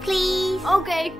please? Okay.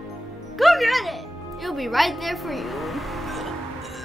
Go get it. It'll be right there for you.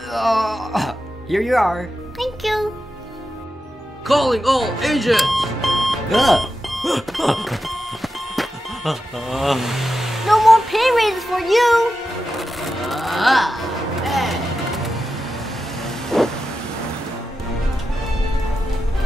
Uh, here you are. Thank you. Calling all agents! Ah. No more pay raises for you! Uh.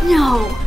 No!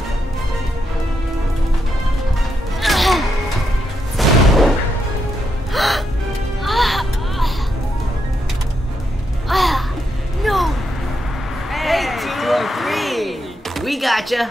Three! We gotcha!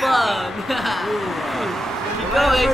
Fun! Keep going!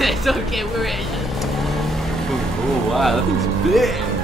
it's okay, we're agents. Oh wow, that thing's big.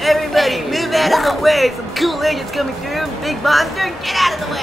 Everybody, move out of the way! Some cool agents coming through! Big monster, get out of the way!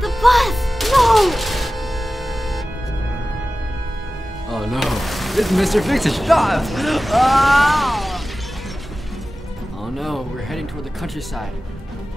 The bus. No. Oh no, it's Mr. Fix-It Shop! Ah! Oh no, we're heading toward the countryside.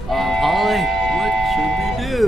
Uh, Holly, what should we do?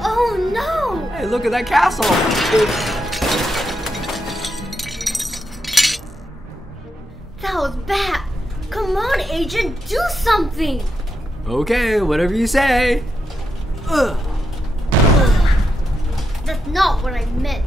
Oh no. Hey, look at that castle! That was bad. Come on, agent. Do something. Okay, whatever you say. Ugh. That's not what I meant.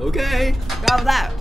Okay, got that.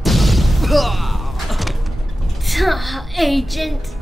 agent.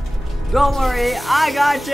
Don't worry, I got you.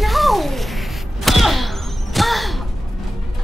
No.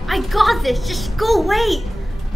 I got this. Just go away.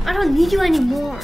I don't need you anymore.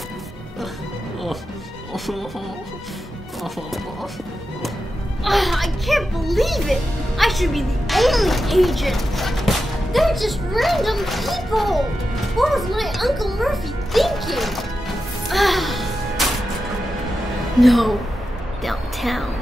Ah, I can't believe it! I should be the only agent! They're just random people! What was my Uncle Murphy thinking? Ah. no, downtown.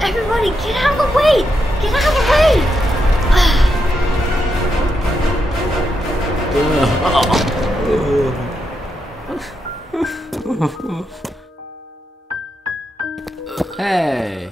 Everybody, get out of the way! Get out of the way! Ah. Hey.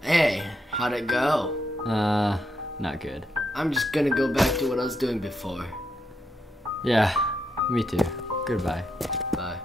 Hey, how'd it go? Uh, not good. I'm just gonna go back to what I was doing before. Yeah, me too. Goodbye. Bye.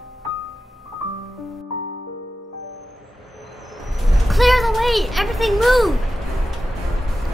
Clear the way! Everything move!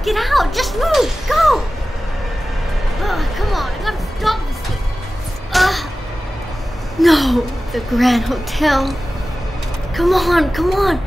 Get out! Just move! Go! Ugh, come on, I gotta stop this thing. Ugh. No, the Grand Hotel. Come on, come on.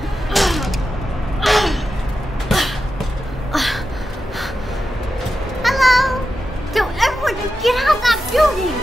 Hello? Don't everyone just get out of that building!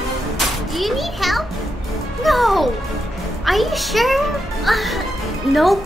Do you need help? No! Are you sure? Uh, nope.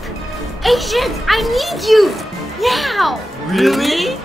Agent, I need you! Now! Really?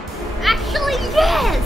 Actually, yes!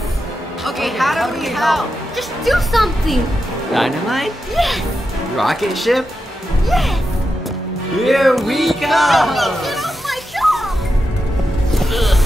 Okay, how do we help? Just do something! Dynamite? Yes! Rocket ship? Yes! Here we Get go! off my job!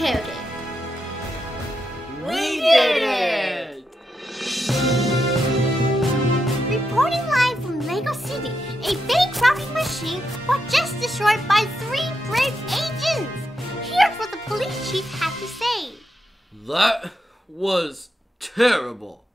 Okay, okay. We did it! Reporting live from Lego City, a bank robbing machine was just destroyed by three brave agents. Here's what the police chief had to say. That was terrible.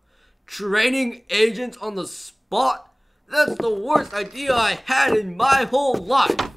Training agents on the spot? That's the worst idea I had in my whole life.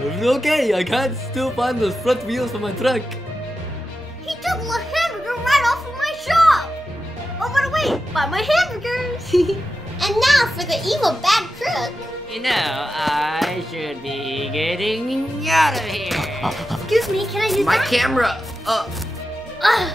Okay, I can't still find those front wheels for my truck. He took my hamburger right off of my shop. Oh, by the way, buy my hamburgers. and now for the evil bad crook. You know, I should be getting out of here. Excuse me, can I use my that? camera? Uh. uh.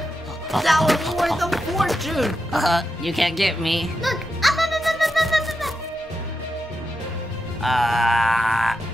That was worth a fortune. Uh, you can't get me. Look, up, up, up, up, up, up, up. Uh.